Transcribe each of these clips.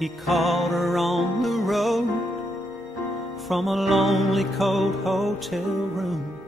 He called her on the road from a lonely, cold hotel room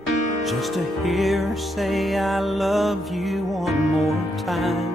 just to hear her say, I love you one more time.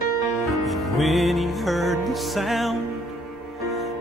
And when he heard the sound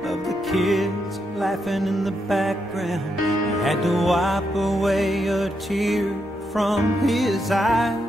of the kids laughing in the background, he had to wipe away a tear from his eye.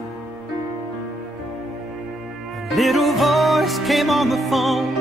A little voice came on the phone.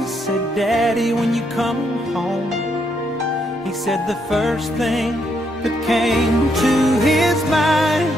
He said, Daddy, when you come home, he said the first thing that came to his mind,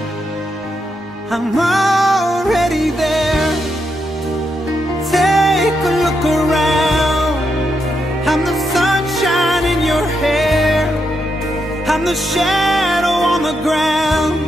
I'm already there. Take a look around. I'm the sunshine in your hair. I'm the shadow on the ground.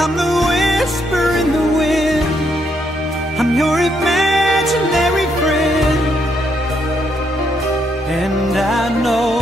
I'm the whisper in the wind. I'm your imaginary friend. And I know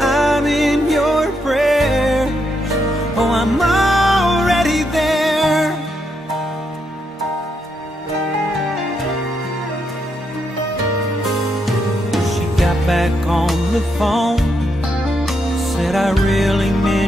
I'm in your prayers. Oh, I'm already there. She got back on the phone. Said, I really miss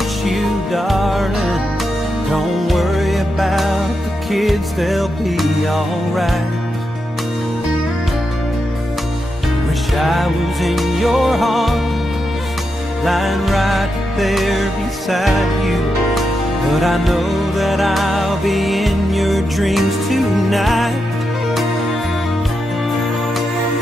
kids, they'll be alright. Wish I was in your arms, lying right there beside you. But I know that I'll be in your dreams tonight.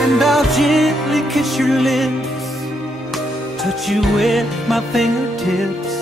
And I'll gently kiss your lips, touch you with my fingertips.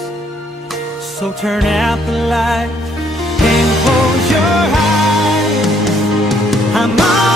So turn out the light and close your. I'm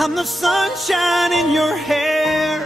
I'm the sunshine in your hair.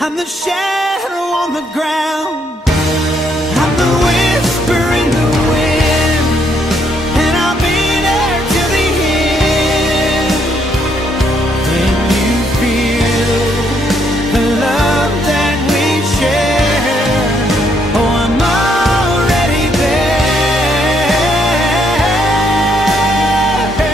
I'm the shadow on the ground.